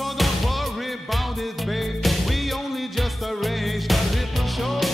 So don't worry about it, babe. We only just arranged a little show.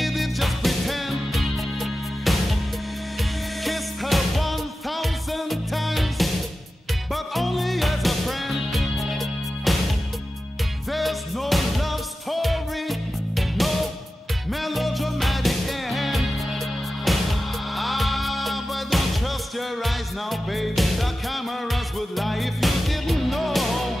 your eyes now, baby. The cameras would lie if you didn't know.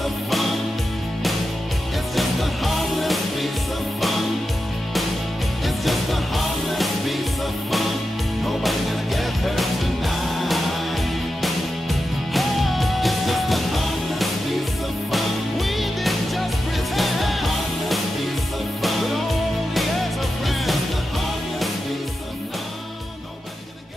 the fun.